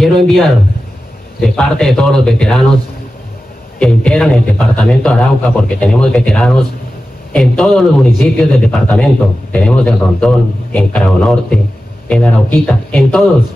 quiero enviar de parte de todos los veteranos que integran el departamento de Arauca, porque tenemos veteranos en todos los municipios del departamento. Tenemos en Rondón, en Carabobo Norte, en Arauquita, en todos.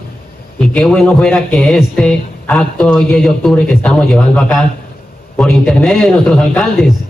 Y qué bueno fuera que este acto 10 de octubre que estamos llevando acá, por intermedio de nuestros alcaldes,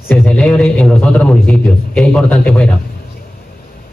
se celebre en los otros municipios. Qué importante fuera.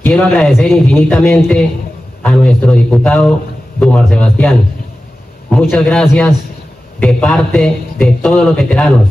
Quiero agradecer infinitamente a nuestro diputado Dumar Sebastián. Muchas gracias de parte de todos los veteranos,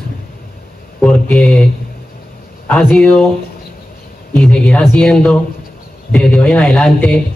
porque ha sido y seguirá siendo desde hoy en adelante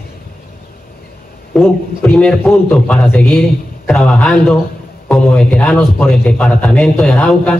un primer punto para seguir trabajando como veteranos por el departamento de Arauca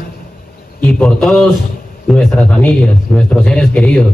y por todos nuestras familias, nuestros seres queridos.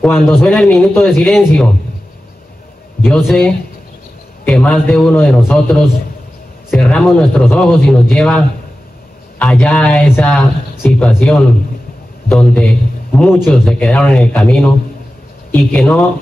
Cuando suena el minuto de silencio, yo sé que más de uno de nosotros cerramos nuestros ojos y nos lleva allá a esa situación donde muchos se quedaron en el camino y que no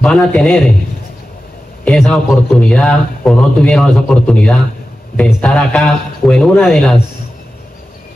van a tener esa oportunidad o no tuvieron esa oportunidad de estar acá o en una de las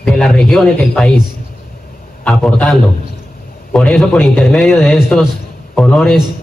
de las regiones del país aportando. Por eso, por intermedio de estos honores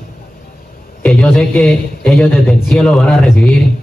que yo sé que ellos desde el cielo van a recibir,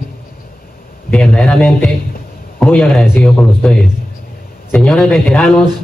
verdaderamente muy agradecido con ustedes. Señores veteranos,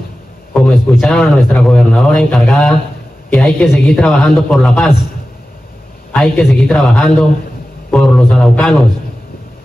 como escucharon a nuestra gobernadora encargada, que hay que seguir trabajando por la paz, hay que seguir trabajando por los araucanos,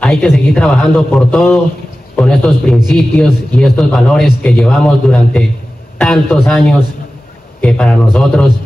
hay que seguir trabajando por todo con estos principios y estos valores que llevamos durante tantos años que para nosotros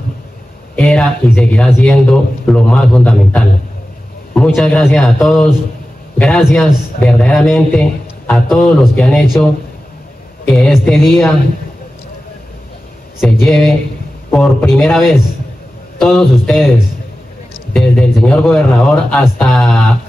era y seguirá siendo lo más fundamental. Muchas gracias a todos, gracias verdaderamente a todos los que han hecho que este día se lleve por primera vez, todos ustedes, desde el señor gobernador hasta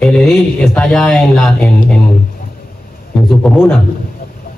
el edil que está allá en, la, en, en su comuna.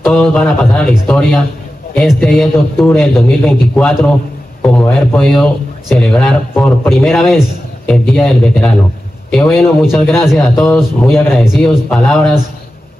Todos van a pasar a la historia este 10 de octubre del 2024 como haber podido celebrar por primera vez el Día del Veterano. Qué bueno, muchas gracias a todos, muy agradecidos, palabras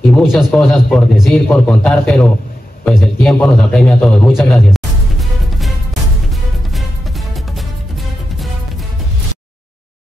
y muchas cosas por decir, por contar, pero pues el tiempo nos apremia a todos. Muchas gracias.